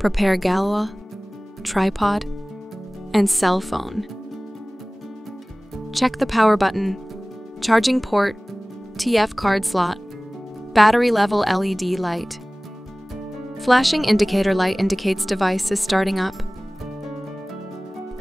Prepare Galois, tripod, and cell phone. Check the power button, charging port, TF card slot, battery level LED light. Flashing indicator light indicates device is starting up.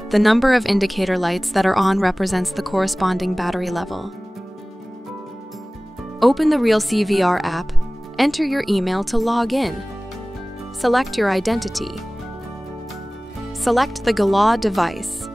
The number of indicator lights that are on represents the corresponding battery level. Open the Realsee VR app, enter your email to log in. Select your identity. Select the Galois device.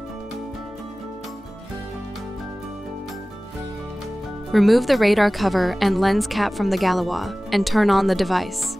Remove the radar cover and lens cap from the Galois and turn on the device.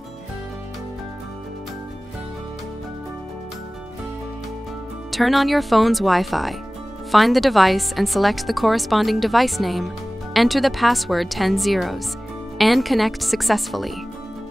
Turn on your phone's Wi-Fi. Find the device and select the corresponding device name. Enter the password 10 zeros and connect successfully.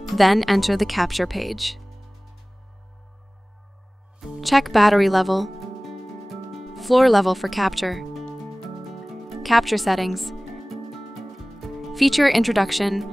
Then enter the capture page. Check battery level, floor level for capture, capture settings, feature introduction,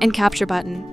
and capture button.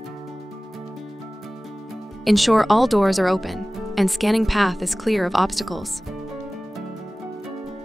Ensure all doors are open and scanning path is clear of obstacles.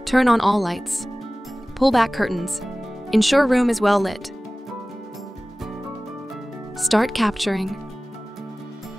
Turn on all lights. Pull back curtains. Ensure room is well lit. Start capturing.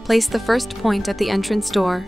Place the first point at the entrance door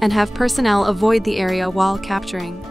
and have personnel avoid the area while capturing.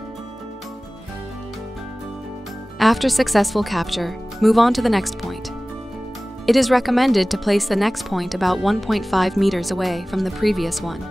After successful capture, move on to the next point. It is recommended to place the next point about 1.5 meters away from the previous one.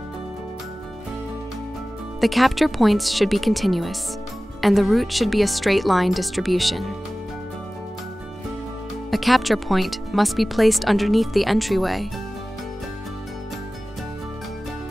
The capture points should be continuous, and the route should be a straight line distribution. A capture point must be placed underneath the entryway.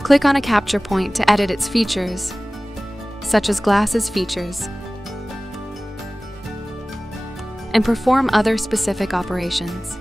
Click on a capture point to edit its features, such as glasses features, and perform other specific operations.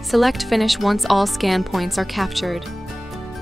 Select Finish once all scan points are captured.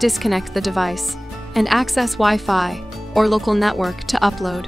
Disconnect the device and access Wi-Fi or local network to upload.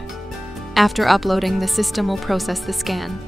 After uploading, the system will process the scan.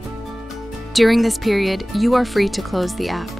During this period, you are free to close the app.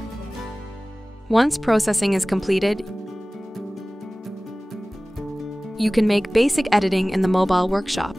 Once processing is completed, you can make basic editing in the mobile workshop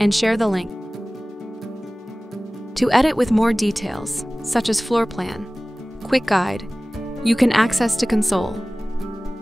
and share the link. To edit with more details, such as floor plan, quick guide, you can access to console.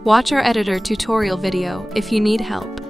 Watch our editor tutorial video if you need help.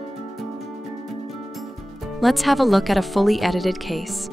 Let's have a look at a fully edited case.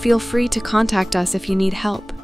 Feel free to contact us if you need help.